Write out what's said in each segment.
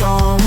สอง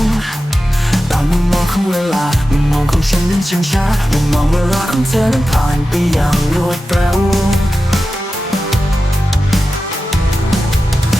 ตามมุมมองของเวลามุมมองของฉันนั้นช่างช้ามุมมองเวลาของเธอนั้นผ่านไปอย่างรวดเร็ว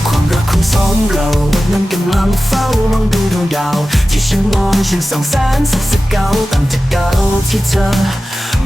ความรักของสองเราวันนั้นกำลังเฝ้ามองดูดวงดาว ที่ฉันมองฉันสองแสนสักสักเก่าต่างจากเก่าที่เธอ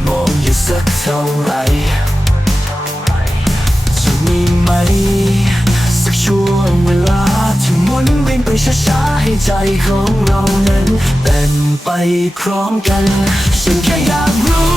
มองอยู่สักเท่าไหร่จะมีไหม ช้าๆให้ใจของเรานั้นเป็นไปพร้อมกัน ฉันแค่อยากรู้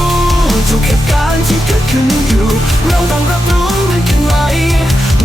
ทุกเหตุการณ์ที่เกิดขึ้นอยู่ เราต้องรับรู้มันกันไว้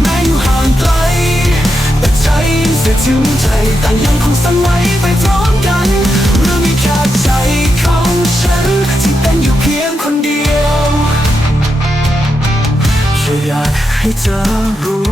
แม้อยู่ห่างไกล แต่ใจเสียถึงใจแต่ยังคงสั่นไหวไปพร้อมกันเรื่องมีแค่ใจของฉันที่เป็นอยู่เพียงคนเดียวแค่อยากให้เธอรู้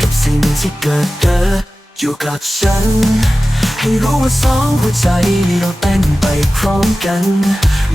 กับสิ่งที่เกิดเกิด อยู่กับฉัน ให้รู้ว่าสองหัวใจเราเต้นไปพร้อมกัน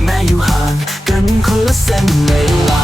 แม้อยู่ห่างกันคนละเส้นเวลา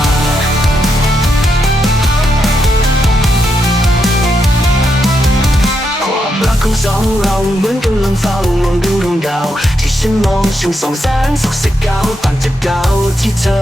ความรักของสองเราเหมือนกำลังเฝ้ามองดูดวงดาว ที่ฉันมองช่างสองแสงสุกสิเกาวต่างจากเก้าวที่เธอ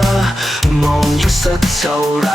มองอยู่สักเท่าไหร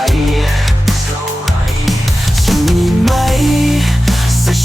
เท่าไหรจะมีไหม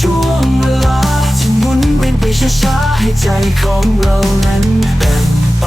ช่วงเวลาที่หมุนเวียนไปช้าๆให้ใจของเรานั้นเต็มไป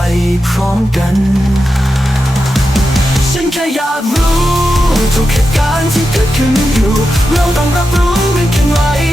พร้อมกัน ฉันแค่อยากรู้ทุกเหตุการณ์ที่เกิดขึ้นอยู่ เราต้องรับรู้มันกันไว้แ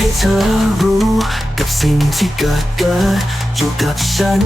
ให้เธอรู้กับสิ่งที่เกิดเกิดอยู่กับฉัน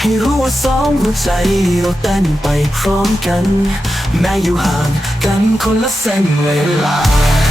ให้รู้ว่าสองหัวใจเราเต้นไปพร้อมกัน แม้อยู่ห่างกันคนละเส้นเวลา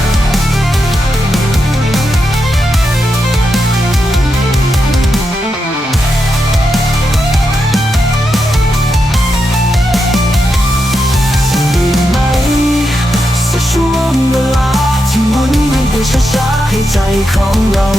ของเรา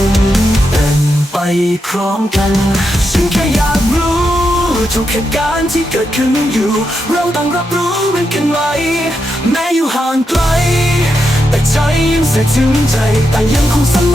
เป็นไปพร้อมกันฉันแค่อยากรู้ทุกเหตุการณ์ที่เกิดขึ้นอยู่ เราต้องรับรู้มันกันไว้ แม้อยู่ห่างไกล แต่ใจยังเสียถึงใจแต่ยังคงสัม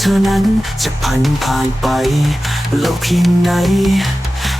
เธอนั้นจะพันผ่านไปแล้วเพียงไหน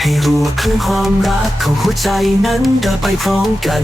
ให้รู้ว่าคลื่นความรักของหัวใจนั้นเดินไปพร้อมกัน